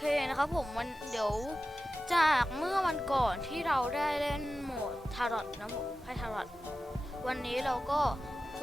เคนะครับผมมันเดี๋ยวจากเมื่อวันก่อนที่เราได้เล่นโหมดทารอตนะผมไพ่ทารอตวันนี้เราก็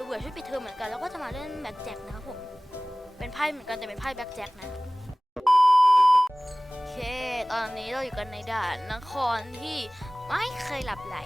เบื่อช่วยปิดเทอมเหมือนกันแล้วก็จะมาเล่นแบ็กแจ็คนะครับผมเป็นไพ่เหมือนกันแต่เป็นไพ่แบ็กแจ็คนะโอเคตอนนี้เราอยู่กันในด่านนครที่ไม่เคยหลับไหล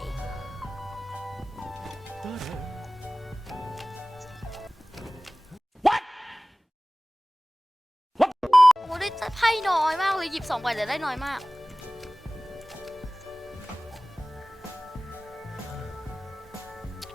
ได้น้อยมากเลยหยิบสองใบแต่ได้น้อยมาก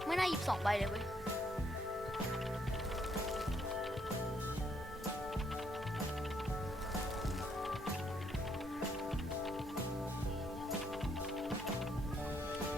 ไม่น่าหยิบสองใบเลยเว้ย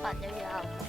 ปัดยาวๆ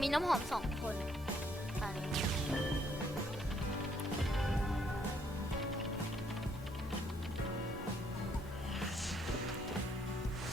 มีน้ำหอมสองคนอันนี้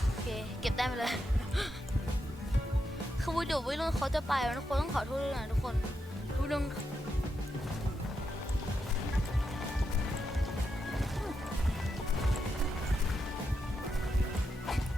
โอเค เก็บได้ไปเลย คือว่าเดี๋ยววิรุ่นเขาจะไปแล้วทุกคนต้องขอโทษด้วยนะทุกคนทุกเรื่อง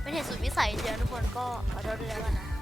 เป็นเหตุสุดวิสัยจริงๆทุกคนก็ขอโทษด้วยแล้วกันนะ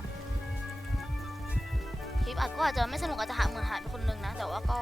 คลิปอาจก็อาจจะไม่สนุกอาจจะหาเหมือนหายไปคนนึงนะ แต่ว่าก็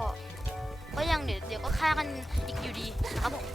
ก็ยังเดี๋ยวเดี๋ยวก็ฆ่ากันอีกอยู่ดีนะครับผม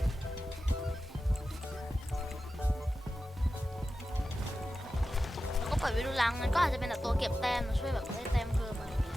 แล้วก็ปล่อยไว้ดูลังมันก็อาจจะเป็นแบบตัวเก็บแต้มมาช่วยแบบได้แต้มเพิ่มอะไรอย่างเงี้ย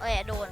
เอ้ยโดน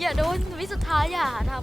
อย่าโดนวิสุดท้ายอย่าหาทำ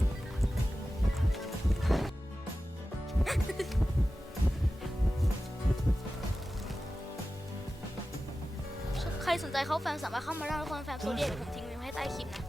ใครสนใจเข้าแฟมสามารถเข้ามาได้ทุกคนแฟมโซเดียเดี๋ยวผมทิ้งลิงก์ไว้ให้ใต้คลิปนะ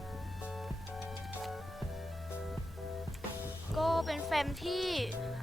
ก็เป็นแฟมที่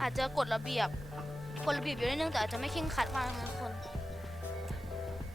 อาจจะกฎระเบียบกฎระเบียบอยู่นิดนึงแต่อาจจะไม่เคร่งครัดมากนะทุกคน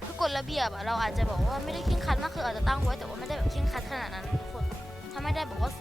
คือกฎระเบียบอะเราอาจจะบอกว่าไม่ได้เคร่งครัดมากคืออาจจะตั้งไว้แต่ว่าไม่ได้แบบเคร่งครัดขนาดนั้นทุกคน ถ้าไม่ได้บอกว่า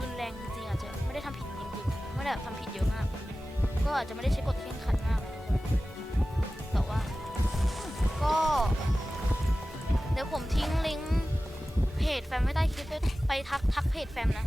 รุนแรงจริงๆอาจจะไม่ได้ทำผิดจริงๆไม่ได้แบบทำผิดเยอะมาก ก็อาจจะไม่ได้ใช้กฎเคร่งครัดมากทุกคนแต่ว่า ก็เดี๋ยวผมทิ้งลิงก์เพจแฟมไว้ใต้คลิปไปไปทักทักเพจแฟมนะ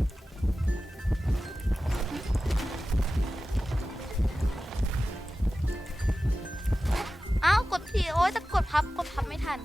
อ้าวกดผิดโอ๊ยจะกดพับกดพับไม่ทัน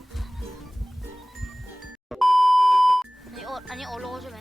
โออันนี้โอโลใช่ไหม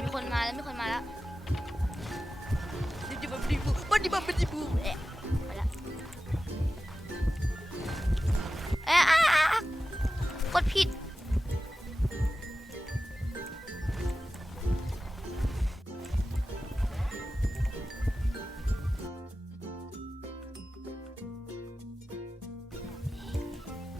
มีคนมาแล้วมีคนมาแล้วดิบดิบดิบบัดดิบบัดดิบูเอ๊ะไปละเอ๊ะอะอะอะกดผิด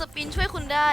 สปินช่วยคุณได้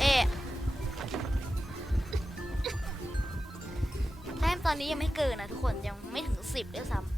เอะแต้มตอนนี้ยังไม่เกินนะทุกคนยังไม่ถึงสิบด้วยซ้ำ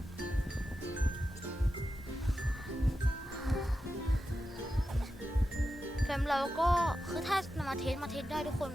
แฟมเราก็คือถ้ามาเทสมาเทสได้ทุกคน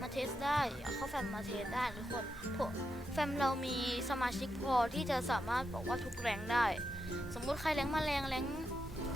มาเทสได้เข้าแฟมมาเทสได้ทุกคนพวกแฟมเรามีสมาชิกพอที่จะสามารถบอกว่าทุกแรงได้ สมมุติใครแรงมาแรงแรง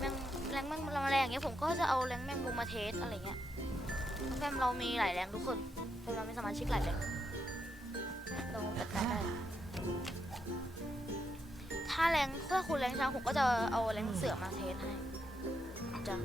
แรง แรงแมงแรงอย่างเงี้ยผมก็จะเอาแรงแมงมุมมาเทสอะไรเงี้ยแฟมเรามีหลายแรงทุกคนแฟมเรามีสมาชิกหลายแรงเราจัดการได้ถ้าแรงถ้าคุณแรงช้างผมก็จะเอาแรงเสือมาเทสให้จ้ะ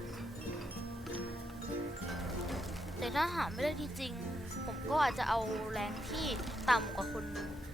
แต่ถ้าหาไม่ได้จริง ผมก็อาจจะเอาแรงที่ต่ำกว่าคุณ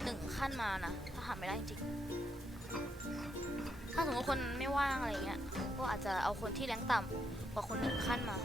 หนึ่งขั้นมานะถ้าหาไม่ได้จริงถ้าสมมติคนไม่ว่างอะไรเงี้ย ก็อาจจะเอาคนที่แรงต่ำกว่าคนหนึ่งขั้นมา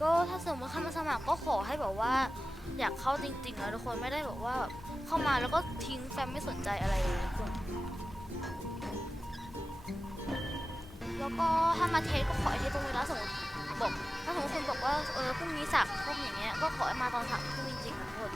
ก็ถ้าสมมติเข้ามาสมัครก็ขอให้แบบว่า อยากเข้าจริงๆนะทุกคนไม่ได้แบบว่าเข้ามาแล้วก็ทิ้งแฟมไม่สนใจอะไรเลยทุกคนแล้วก็ถ้ามาเทสก็ขอให้เทสตรงเวลาสมมติบอก ถ้าสมมติคุณบอกว่าเออพรุ่งนี้สักทุ่มอย่างเงี้ยก็ขอให้มาตอนสามทุ่มจริงๆนะทุกคน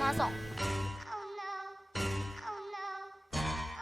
มาสอง Oh no. Oh no.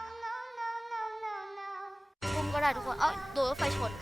Oh no, no, no, no, no. ทุ่มก็ได้ทุกคนเอ้าโดนรถไฟชน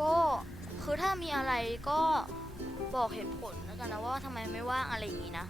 ก็คือถ้ามีอะไรก็ บอกเหตุผลแล้วกันนะว่าทำไมไม่ว่างอะไรอย่างนี้นะ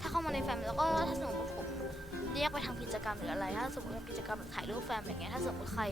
ถ้าเข้ามาในแฟมแล้วก็ถ้าสมมติว่าผมเรียกไปทำกิจกรรมหรืออะไร ถ้าสมมติว่ากิจกรรมแบบถ่ายรูปแฟมอย่างเงี้ยถ้าสมมติใคร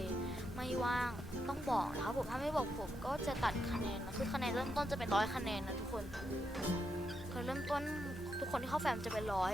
ไม่ว่างต้องบอกนะครับผมถ้าไม่บอกผมก็จะตัดคะแนนนะคือคะแนนเริ่มต้นจะเป็นร้อยคะแนนนะทุกคนคือเริ่มต้นทุกคนที่เข้าแฟมจะเป็นร้อย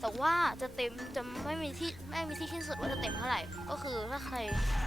แต่ว่าจะเต็มจะไม่มีที่ไม่มีที่สิ้นสุดว่าจะเต็มเท่าไหร่ ก็คือถ้าใคร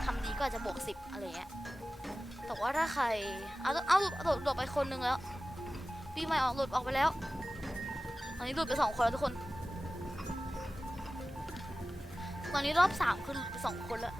ทำดีก็อาจจะบวกสิบอะไรเงี้ยแต่ว่าถ้าใครเอาเอาหลุดหลุดไปคนนึงแล้ว ปีใหม่ออกหลุดออกไปแล้ว ตอนนี้หลุดไปสองคนแล้วทุกคน ตอนนี้รอบสามคือหลุดไปสองคนแล้ว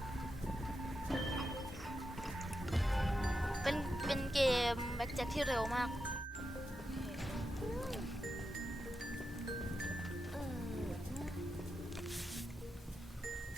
เป็นเป็นเกมแบ็กแจ็คที่เร็วมาก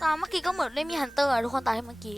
ตามเมื่อกี้ก็เหมือนไม่มีฮันเตอร์อะทุกคนตายเมื่อกี้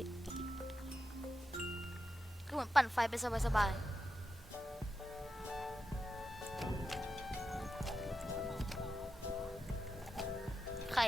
คือเหมือนปั่นไฟไปสบายๆ ร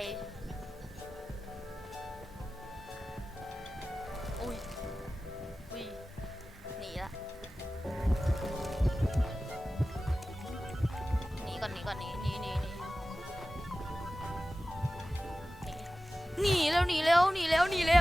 อุ้ยอุ้ยหนีละหนีก่อนหนีก่อนหนีหนีหนีหนีหนีเร็วหนีเร็วหนีเร็วหนีเร็ว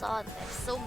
ซ่อนแอบซุ่ม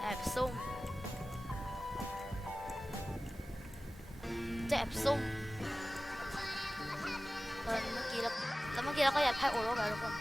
แอบซุ่มจะแอบซุ่มเออเมื่อกี้แล้วแล้วเมื่อกี้เราก็ยัดไพ่โอโรไปแล้วทุกคน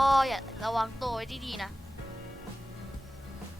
ก็อย่าระวังตัวไว้ดีๆนะ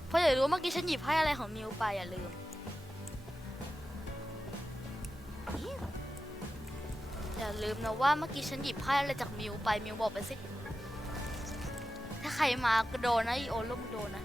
เพราะอย่ารู้ว่าเมื่อกี้ฉันหยิบให้อะไรของนิวไปอย่าลืม อย่าลืมนะว่าเมื่อกี้ฉันหยิบให้อะไรจากมิวไปมิวบอกไปสิ ถ้าใครมาก็โดนนะอีโอล่มโดนนะ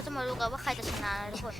ก็จะมาดูกันว่าใครจะชนะนะทุกคน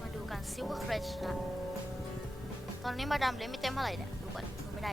มาดูกันซิว่าใครชนะตอนนี้มาดามเล่ไม่เต็มเท่าไหร่เนี่ยดูก่อนดูไม่ได้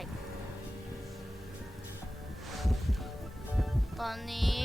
ตอนนี้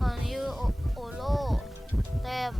ตอนนี้โอโลเต็ม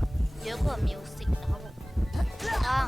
เยอะกว่ามิวสิกนะครับผม ตั้ง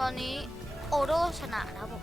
ตอนนี้โอโดชนะนะครับผม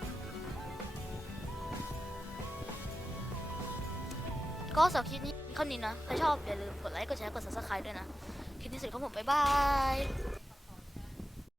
ก็สำหรับคลิปนี้เท่านี้นะถ้าชอบอย่าลืมกดไลค์ กดแชร์ กด subscribe ด้วยนะ คลิปนี้เสร็จครับผม บ๊ายบาย